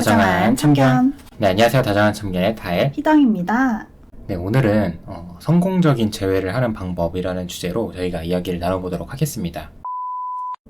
다정한 참견. 네, 안녕하세요. 다정한 참견의 다혜. 희당입니다. 네, 오늘은 어, 성공적인 재회를 하는 방법이라는 주제로 저희가 이야기를 나눠보도록 하겠습니다.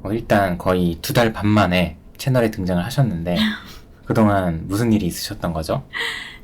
어, 일단 거의 두 달 반 만에 채널에 등장을 하셨는데 그동안 무슨 일이 있으셨던 거죠?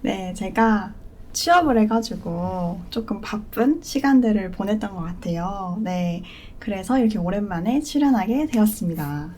네, 제가 취업을 해가지고 조금 바쁜 시간들을 보냈던 것 같아요. 네, 그래서 이렇게 오랜만에 출연하게 되었습니다.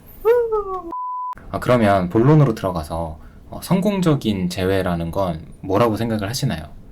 아, 그러면 본론으로 들어가서 어, 성공적인 재회라는 건 뭐라고 생각을 하시나요?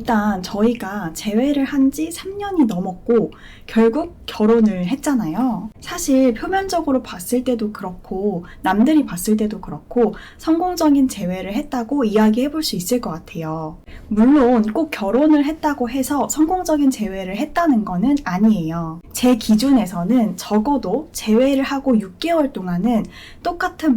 일단 저희가 재회를 한 지 3년이 넘었고 결국 결혼을 했잖아요. 사실 표면적으로 봤을 때도 그렇고 남들이 봤을 때도 그렇고 성공적인 재회를 했다고 이야기해 볼 수 있을 것 같아요. 물론 꼭 결혼을 했다고 해서 성공적인 재회를 했다는 거는 아니에요. 제 기준에서는 적어도 재회를 하고 6개월 동안은 똑같은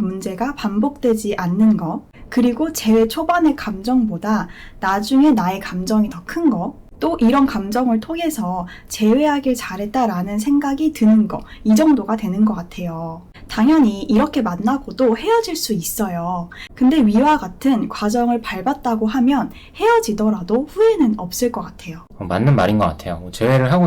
문제가 반복되지 않는 것, 그리고 재회 초반의 감정보다 나중에 나의 감정이 더 큰 거, 또 이런 감정을 통해서 재회하길 잘했다라는 생각이 드는 거, 이 정도가 되는 것 같아요. 당연히 이렇게 만나고도 헤어질 수 있어요. 근데 위와 같은 과정을 밟았다고 하면 헤어지더라도 후회는 없을 것 같아요. 어, 맞는 말인 것 같아요. 뭐 재회를 하고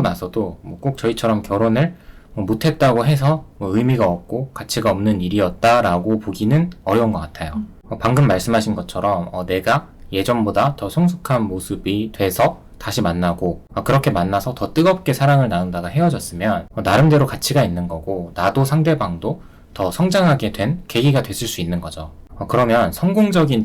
나서도 뭐 꼭 저희처럼 결혼을 뭐 못했다고 해서 뭐 의미가 없고 가치가 없는 일이었다라고 보기는 어려운 것 같아요. 음. 어, 방금 말씀하신 것처럼 어, 내가 예전보다 더 성숙한 모습이 돼서 다시 만나고 어, 그렇게 만나서 더 뜨겁게 사랑을 나눈다가 헤어졌으면 어, 나름대로 가치가 있는 거고 나도 상대방도 더 성장하게 된 계기가 됐을 수 있는 거죠. 어, 그러면 성공적인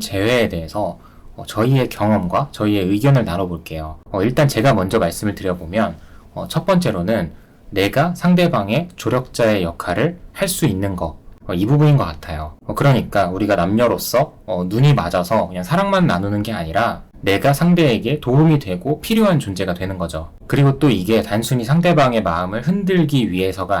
재회에 대해서 어, 저희의 경험과 저희의 의견을 나눠볼게요. 어, 일단 제가 먼저 말씀을 드려보면 어, 첫 번째로는 내가 상대방의 조력자의 역할을 할 수 있는 거. 어, 이 부분인 것 같아요. 어, 그러니까 우리가 남녀로서 어, 눈이 맞아서 그냥 사랑만 나누는 게 아니라 내가 상대에게 도움이 되고 필요한 존재가 되는 거죠. 그리고 또 이게 단순히 상대방의 마음을 흔들기 위해서가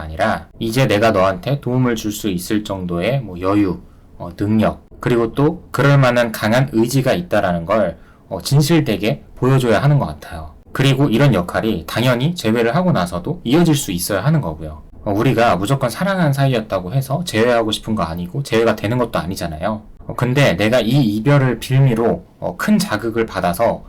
아니라 이제 내가 너한테 도움을 줄 수 있을 정도의 뭐 여유, 어, 능력, 그리고 또 그럴 만한 강한 의지가 있다라는 걸 어, 진실되게 보여줘야 하는 것 같아요. 그리고 이런 역할이 당연히 재회를 하고 나서도 이어질 수 있어야 하는 거고요. 어, 우리가 무조건 사랑하는 사이였다고 해서 재회하고 싶은 거 아니고 재회가 되는 것도 아니잖아요. 어, 근데 내가 이 이별을 빌미로 어, 큰 자극을 받아서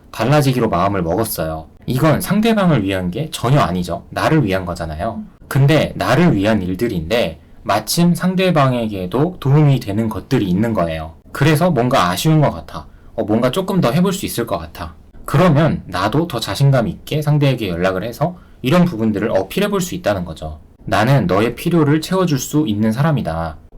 달라지기로 마음을 먹었어요. 이건 상대방을 위한 게 전혀 아니죠. 나를 위한 거잖아요. 근데 나를 위한 일들인데 마침 상대방에게도 도움이 되는 것들이 있는 거예요. 그래서 뭔가 아쉬운 것 같아. 어, 뭔가 조금 더 해볼 수 있을 것 같아. 그러면 나도 더 자신감 있게 상대에게 연락을 해서 이런 부분들을 어필해 볼 수 있다는 거죠. 나는 너의 필요를 채워줄 수 있는 사람이다.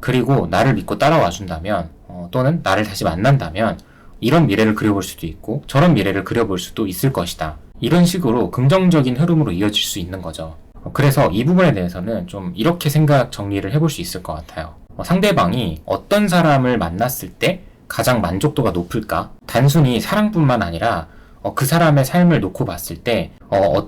그리고 나를 믿고 따라와 준다면, 어, 또는 나를 다시 만난다면, 이런 미래를 그려볼 수도 있고, 저런 미래를 그려볼 수도 있을 것이다. 이런 식으로 긍정적인 흐름으로 이어질 수 있는 거죠. 어, 그래서 이 부분에 대해서는 좀 이렇게 생각 정리를 해볼 수 있을 것 같아요. 어, 상대방이 어떤 사람을 만났을 때 가장 만족도가 높을까? 단순히 사랑뿐만 아니라 어, 그 사람의 삶을 놓고 봤을 때 어,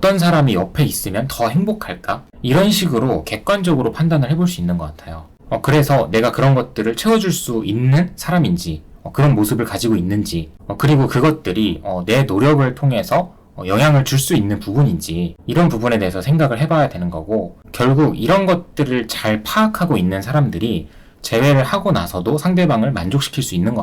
떤 사람이 옆에 있으면 더 행복할까? 이런 식으로 객관적으로 판단을 해볼 수 있는 것 같아요. 어, 그래서 내가 그런 것들을 채워줄 수 있는 사람인지 어, 그런 모습을 가지고 있는지 어, 그리고 그것들이 어, 내 노력을 통해서 어, 영향을 줄 수 있는 부분인지 이런 부분에 대해서 생각을 해봐야 되는 거고 결국 이런 것들을 잘 파악하고 있는 사람들이 재회를 하고 나서도 상대방을 만족시킬 수 있는 것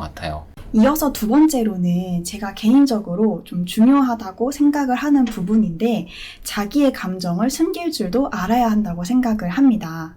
같아요. 이어서 두 번째로는 제가 개인적으로 좀 중요하다고 생각을 하는 부분인데 자기의 감정을 숨길 줄도 알아야 한다고 생각을 합니다.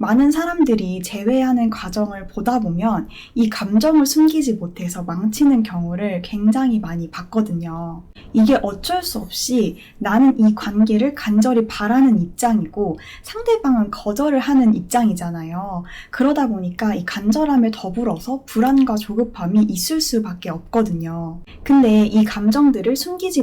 많은 사람들이 재회하는 과정을 보다 보면 이 감정을 숨기지 못해서 망치는 경우를 굉장히 많이 봤거든요. 이게 어쩔 수 없이 나는 이 관계를 간절히 바라는 입장이고 상대방은 거절을 하는 입장이잖아요. 그러다 보니까 이 간절함에 더불어서 불안과 조급함이 있을 수밖에 없거든요. 근데 이 감정들을 숨기지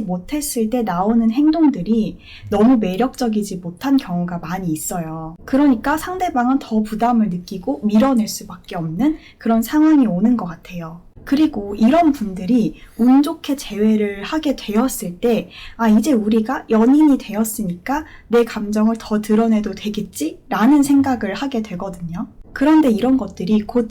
못했을 때 나오는 행동들이 너무 매력적이지 못한 경우가 많이 있어요. 그러니까 상대방 은 더 부담을 느끼고 밀어낼 수밖에 없는 그런 상황이 오는 것 같아요. 그리고 이런 분들이 운 좋게 재회를 하게 되었을 때, 아, 이제 우리가 연인이 되었으니까 내 감정을 더 드러내도 되겠지? 라는 생각을 하게 되거든요. 그런데 이런 것들이 곧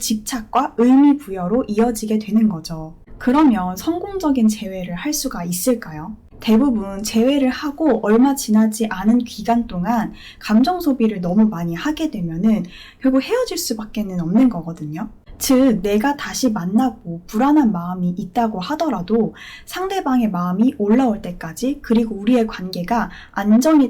집착과 의미 부여로 이어지게 되는 거죠. 그러면 성공적인 재회를 할 수가 있을까요? 대부분 재회를 하고 얼마 지나지 않은 기간 동안 감정 소비를 너무 많이 하게 되면은 결국 헤어질 수밖에는 없는 거거든요. 즉, 내가 다시 만나고 불안한 마음이 있다고 하더라도 상대방의 마음이 올라올 때까지 그리고 우리의 관계가 안정이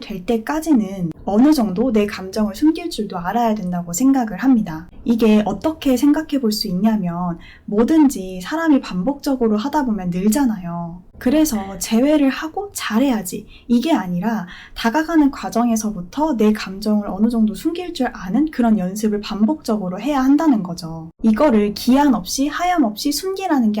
될 때까지는 어느 정도 내 감정을 숨길 줄도 알아야 된다고 생각을 합니다. 이게 어떻게 생각해 볼 수 있냐면 뭐든지 사람이 반복적으로 하다 보면 늘잖아요. 그래서 제외를 하고 잘해야지. 이게 아니라 다가가는 과정에서부터 내 감정을 어느 정도 숨길 줄 아는 그런 연습을 반복적으로 해야 한다는 거죠. 이거를 기한 없이 하염 없이 숨기라는 게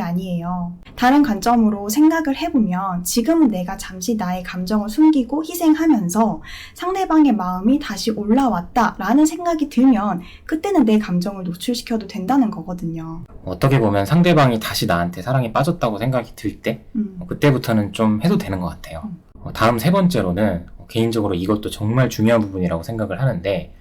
아니에요. 다른 관점으로 생각을 해보면 지금은 내가 잠시 나의 감정을 숨기고 희생하면서 상대방의 마음이 다시 올라왔다라는 생각이 들면 그때는 내 감정을 노출시켜도 된다는 거거든요. 어떻게 보면 상대방이 다시 나한테 사랑에 빠졌다고 생각이 들 때, 음. 그때부터는 좀 해도 되는 것 같아요. 음. 어, 다음 세 번째로는 어, 개인적으로 이것도 정말 중요한 부분이라고 생각을 하는데,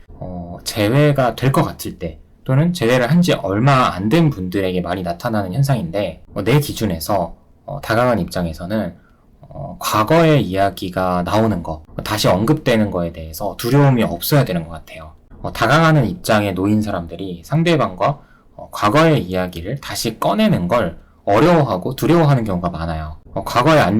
어, 재회가 될 것 같을 때, 또는 재회를 한 지 얼마 안 된 분들에게 많이 나타나는 현상인데, 어, 내 기준에서 어, 다가간 입장에서는 어, 과거의 이야기가 나오는 거, 어, 다시 언급되는 거에 대해서 두려움이 없어야 되는 것 같아요. 어, 다가가는 입장에 놓인 사람들이 상대방과 어, 과거의 이야기를 다시 꺼내는 걸 어려워하고 두려워하는 경우가 많아요. 어, 과거에 안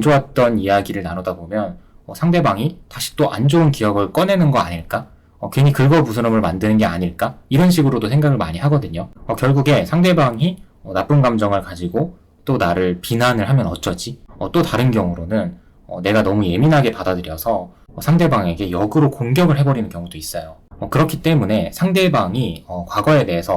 좋았던 이야기를 나누다 보면 어, 상대방이 다시 또 안 좋은 기억을 꺼내는 거 아닐까? 어, 괜히 긁어 부스럼을 만드는 게 아닐까? 이런 식으로도 생각을 많이 하거든요. 어, 결국에 상대방이 어, 나쁜 감정을 가지고 또 나를 비난을 하면 어쩌지? 어, 또 다른 경우로는 어, 내가 너무 예민하게 받아들여서 어, 상대방에게 역으로 공격을 해버리는 경우도 있어요. 어, 그렇기 때문에 상대방이 어, 과거에 대해서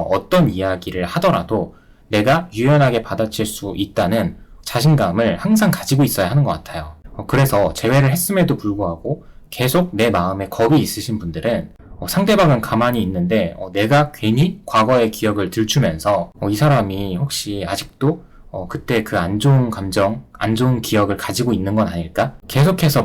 어떤 이야기를 하더라도 내가 유연하게 받아칠 수 있다는 자신감을 항상 가지고 있어야 하는 것 같아요. 어, 그래서 재회를 했음에도 불구하고 계속 내 마음에 겁이 있으신 분들은 어, 상대방은 가만히 있는데 어, 내가 괜히 과거의 기억을 들추면서 어, 이 사람이 혹시 아직도 어, 그때 그 안 좋은 감정, 안 좋은 기억을 가지고 있는 건 아닐까? 계속해서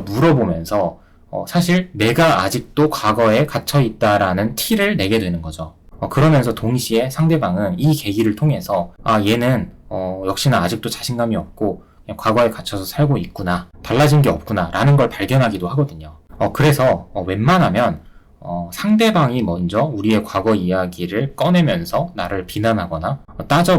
물어보면서 어, 사실 내가 아직도 과거에 갇혀 있다라는 티를 내게 되는 거죠. 어, 그러면서 동시에 상대방은 이 계기를 통해서 아 얘는 어, 역시나 아직도 자신감이 없고 과거에 갇혀서 살고 있구나 달라진 게 없구나 라는 걸 발견하기도 하거든요. 어, 그래서 어, 웬만하면 어, 상대방이 먼저 우리의 과거 이야기를 꺼내면서 나를 비난하거나 어, 따져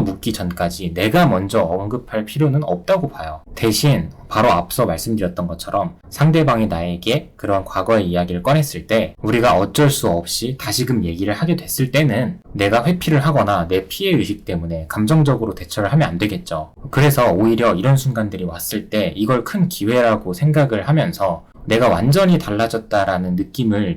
묻기 전까지 내가 먼저 언급할 필요는 없다고 봐요. 대신 바로 앞서 말씀드렸던 것처럼 상대방이 나에게 그런 과거의 이야기를 꺼냈을 때 우리가 어쩔 수 없이 다시금 얘기를 하게 됐을 때는 내가 회피를 하거나 내 피해 의식 때문에 감정적으로 대처를 하면 안 되겠죠. 그래서 오히려 이런 순간들이 왔을 때 이걸 큰 기회라고 생각을 하면서 내가 완전히 달라졌다라는 느낌을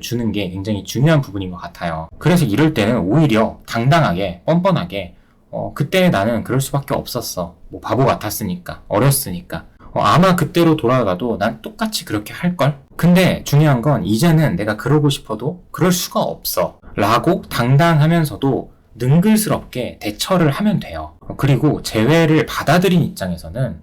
주는 게 굉장히 중요한 부분인 것 같아요. 그래서 이럴 때는 오히려 당당하게, 뻔뻔하게, 어, 그때 나는 그럴 수밖에 없었어. 뭐 바보 같았으니까, 어렸으니까. 어, 아마 그때로 돌아가도 난 똑같이 그렇게 할걸? 근데 중요한 건 이제는 내가 그러고 싶어도 그럴 수가 없어. 라고 당당하면서도 능글스럽게 대처를 하면 돼요. 어, 그리고 재회를 받아들인 입장에서는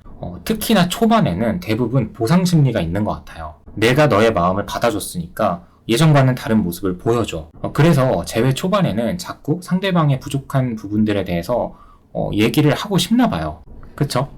어, 특히나 초반에는 대부분 보상 심리가 있는 것 같아요. 내가 너의 마음을 받아줬으니까 예전과는 다른 모습을 보여줘. 어, 그래서 재회 초반에는 자꾸 상대방의 부족한 부분들에 대해서 어, 얘기를 하고 싶나 봐요. 그쵸?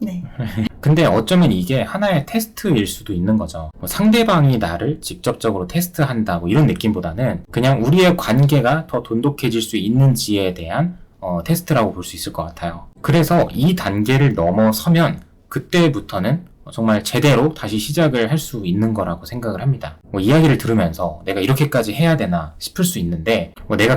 네. 근데 어쩌면 이게 하나의 테스트일 수도 있는 거죠. 뭐 상대방이 나를 직접적으로 테스트한다 뭐 이런 느낌보다는 그냥 우리의 관계가 더 돈독해질 수 있는지에 대한 어, 테스트라고 볼 수 있을 것 같아요. 그래서 이 단계를 넘어서면 그때부터는 정말 제대로 다시 시작을 할 수 있는 거라고 생각을 합니다. 뭐 이야기를 들으면서 내가 이렇게까지 해야 되나 싶을 수 있는데 뭐 내가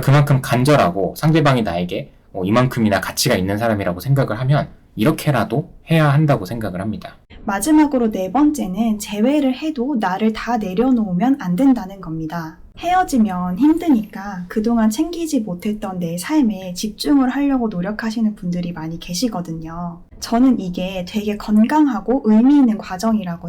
그만큼 간절하고 상대방이 나에게 뭐 이만큼이나 가치가 있는 사람이라고 생각을 하면 이렇게라도 해야 한다고 생각을 합니다. 마지막으로 네 번째는 재회를 해도 나를 다 내려놓으면 안 된다는 겁니다. 헤어지면 힘드니까 그동안 챙기지 못했던 내 삶에 집중을 하려고 노력하시는 분들이 많이 계시거든요. 저는 이게 되게 건강하고 의미 있는 과정이라고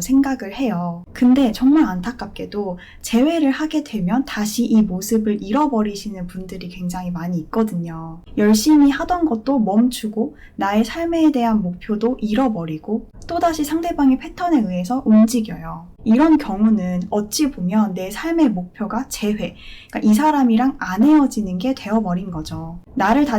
생각을 해요. 근데 정말 안타깝게도 재회를 하게 되면 다시 이 모습을 잃어버리시는 분들이 굉장히 많이 있거든요. 열심히 하던 것도 멈추고 나의 삶에 대한 목표도 잃어버리고 또다시 상대방의 패턴에 의해서 움직여요. 이런 경우는 어찌 보면 내 삶의 목표가 재회, 그러니까 이 사람이랑 안 헤어지는 게 되어버린 거죠. 나를 다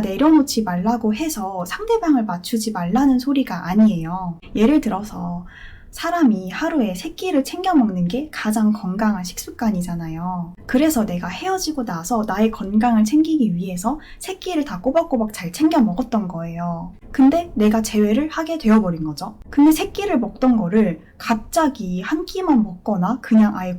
내려놓지 말라고 해서 상대방을 맞추지 말라는 소리가 아니에요. 예를 들어서 사람이 하루에 세 끼를 챙겨 먹는 게 가장 건강한 식습관이잖아요. 그래서 내가 헤어지고 나서 나의 건강을 챙기기 위해서 세 끼를 다 꼬박꼬박 잘 챙겨 먹었던 거예요. 근데 내가 재회를 하게 되어버린 거죠. 근데 세 끼를 먹던 거를 갑자기 한 끼만 먹거나 그냥 아예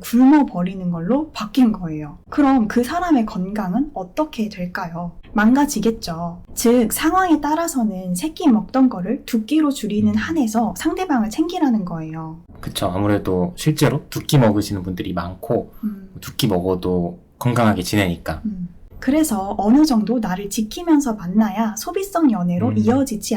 굶어 버리는 걸로 바뀐 거예요. 그럼 그 사람의 건강은 어떻게 될까요? 망가지겠죠. 즉, 상황에 따라서는 세끼 먹던 거를 두 끼로 줄이는 한에서 상대방을 챙기라는 거예요. 그쵸. 아무래도 실제로 두 끼 먹으시는 분들이 많고, 음, 두 끼 먹어도 건강하게 지내니까. 음. 그래서 어느 정도 나를 지키면서 만나야 소비성 연애로 음. 이어지지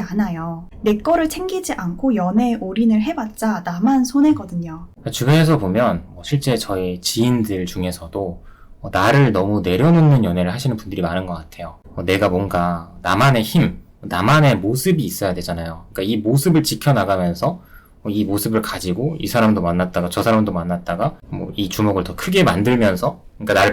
않아요. 내 거를 챙기지 않고 연애에 올인을 해봤자 나만 손해거든요. 주변에서 보면 뭐 실제 저희 지인들 중에서도 어, 나를 너무 내려놓는 연애를 하시는 분들이 많은 것 같아요. 어, 내가 뭔가 나만의 힘, 나만의 모습이 있어야 되잖아요. 그러니까 이 모습을 지켜나가면서 어, 이 모습을 가지고 이 사람도 만났다가 저 사람도 만났다가 뭐 이 주먹을 더 크게 만들면서 그러니까 나를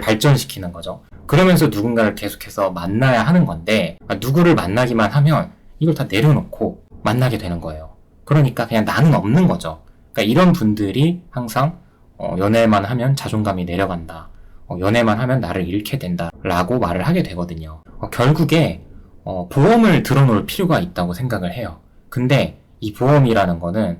발전시키는 거죠. 그러면서 누군가를 계속해서 만나야 하는 건데 아, 누구를 만나기만 하면 이걸 다 내려놓고 만나게 되는 거예요. 그러니까 그냥 나는 없는 거죠. 그러니까 이런 분들이 항상 어, 연애만 하면 자존감이 내려간다. 어, 연애만 하면 나를 잃게 된다. 라고 말을 하게 되거든요. 어, 결국에 어, 보험을 들어놓을 필요가 있다고 생각을 해요. 근데 이 보험이라는 거는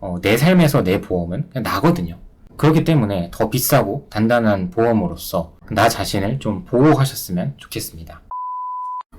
어, 내 삶에서 내 보험은 그냥 나거든요. 그렇기 때문에 더 비싸고 단단한 보험으로서 나 자신을 좀 보호하셨으면 좋겠습니다.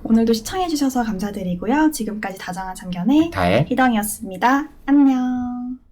오늘도 시청해주셔서 감사드리고요. 지금까지 다정한 참견의 다혜 희덩이었습니다. 안녕.